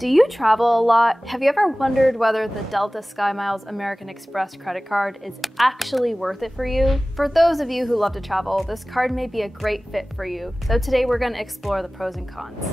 Do you travel a lot? Have you ever wondered whether the Delta SkyMiles American Express credit card is actually worth it for you? For those of you who love to travel, this card may be a great fit for you. So today we're going to explore the pros and cons.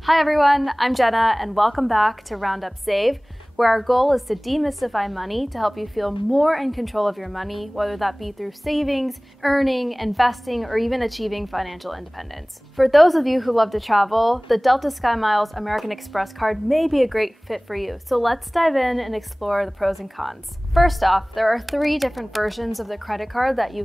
Hi everyone, I'm Jenna and welcome back to RoundUpSave where our goal is to demystify money to help you feel more in control of your money, whether that be through savings, earning, investing, or even achieving financial independence. For those of you who love to travel, the Delta SkyMiles American Express card may be a great fit for you. So let's dive in and explore the pros and cons. First off, there are three different versions of the credit card that you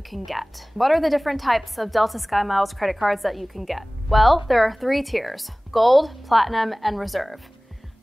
can get. What are the different types of Delta SkyMiles credit cards that you can get? Well, there are three tiers, gold, platinum, and reserve.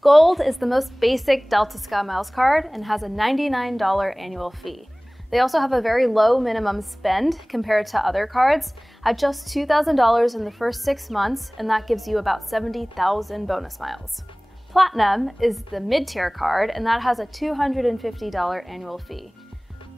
Gold is the most basic Delta SkyMiles card and has a $99 annual fee. They also have a very low minimum spend compared to other cards at just $2,000 in the first six months, and that gives you about 70,000 bonus miles. Platinum is the mid-tier card, and that has a $250 annual fee.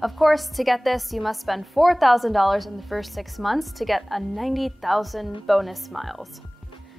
Of course, to get this, you must spend $4,000 in the first six months to get a 90,000 bonus miles.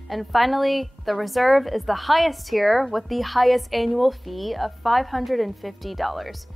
And finally, the reserve is the highest tier with the highest annual fee of $550.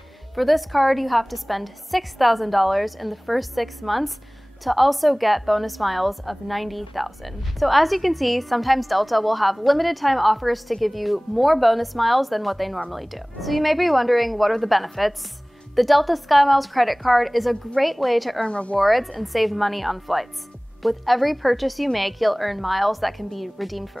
For this card, you have to spend $6,000 in the first six months to also get bonus miles of 90,000. So as you can see, sometimes Delta will have limited time offers to give you more bonus miles than what they normally do. So you may be wondering what are the benefits? The Delta SkyMiles credit card is a great way to earn rewards and save money on flights. With every purchase you make, you'll earn miles that can be redeemed for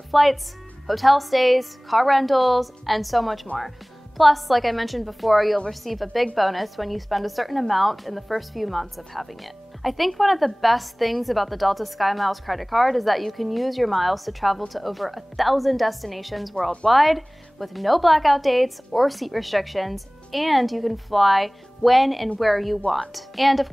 flights, hotel stays, car rentals, and so much more. Plus, like I mentioned before, you'll receive a big bonus when you spend a certain amount in the first few months of having it. I think one of the best things about the Delta SkyMiles credit card is that you can use your miles to travel to over a thousand destinations worldwide with no blackout dates or seat restrictions and you can fly when and where you want. And of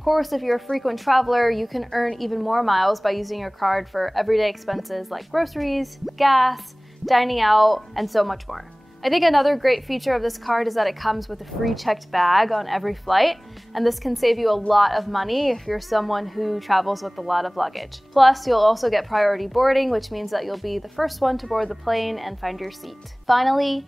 course, if you're a frequent traveler, you can earn even more miles by using your card for everyday expenses like groceries, gas, dining out, and so much more. I think another great feature of this card is that it comes with a free checked bag on every flight, and this can save you a lot of money if you're someone who travels with a lot of luggage. Plus, you'll also get priority boarding, which means that you'll be the first one to board the plane and find your seat. Finally,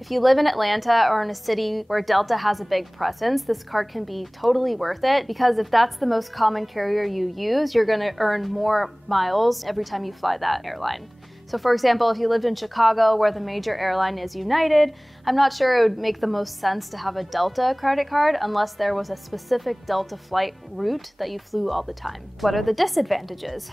if you live in Atlanta or in a city where Delta has a big presence, this card can be totally worth it because if that's the most common carrier you use, you're gonna earn more miles every time you fly that airline. So for example, if you lived in Chicago where the major airline is United, I'm not sure it would make the most sense to have a Delta credit card unless there was a specific Delta flight route that you flew all the time. What are the disadvantages?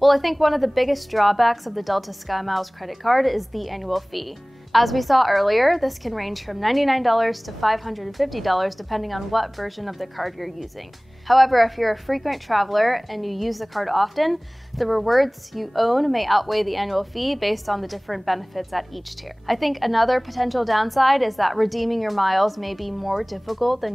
Well, I think one of the biggest drawbacks of the Delta SkyMiles credit card is the annual fee. As we saw earlier, this can range from $99 to $550 depending on what version of the card you're using. However, if you're a frequent traveler and you use the card often, the rewards you own may outweigh the annual fee based on the different benefits at each tier. I think another potential downside is that redeeming your miles may be more difficult than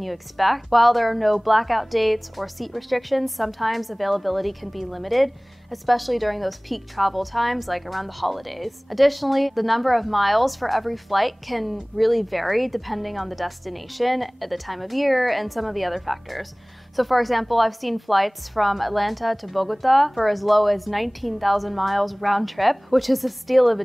you expect. While there are no blackout dates or seat restrictions, sometimes availability can be limited, especially during those peak travel times like around the holidays. Additionally, the number of miles for every flight can really vary depending on the destination, the time of year, and some of the other factors. So for example, I've seen flights from Atlanta to Bogota for as low as 19,000 miles round trip, which is a steal of a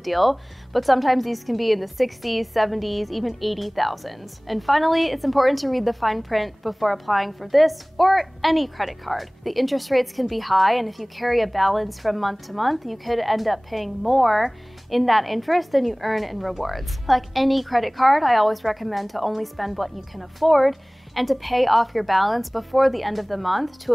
deal, but sometimes these can be in the 60s, 70s, even 80,000s. And finally, it's important to read the fine print before applying for this or any credit card. The interest rates can be high, and if you carry a balance from month to month, you could end up paying more in that interest than you earn in rewards. Like any credit card, I always recommend to only spend what you can afford and to pay off your balance before the end of the month to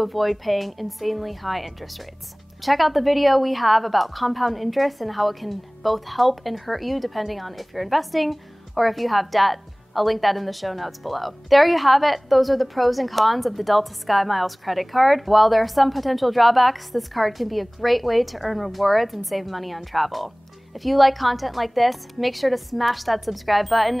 avoid paying insanely high interest rates. Check out the video we have about compound interest and how it can both help and hurt you depending on if you're investing or if you have debt. I'll link that in the show notes below. There you have it. Those are the pros and cons of the Delta SkyMiles credit card. While there are some potential drawbacks, this card can be a great way to earn rewards and save money on travel. If you like content like this, make sure to smash that subscribe button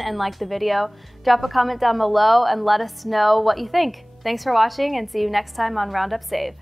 and like the video. Drop a comment down below and let us know what you think. Thanks for watching and see you next time on RoundUpSave.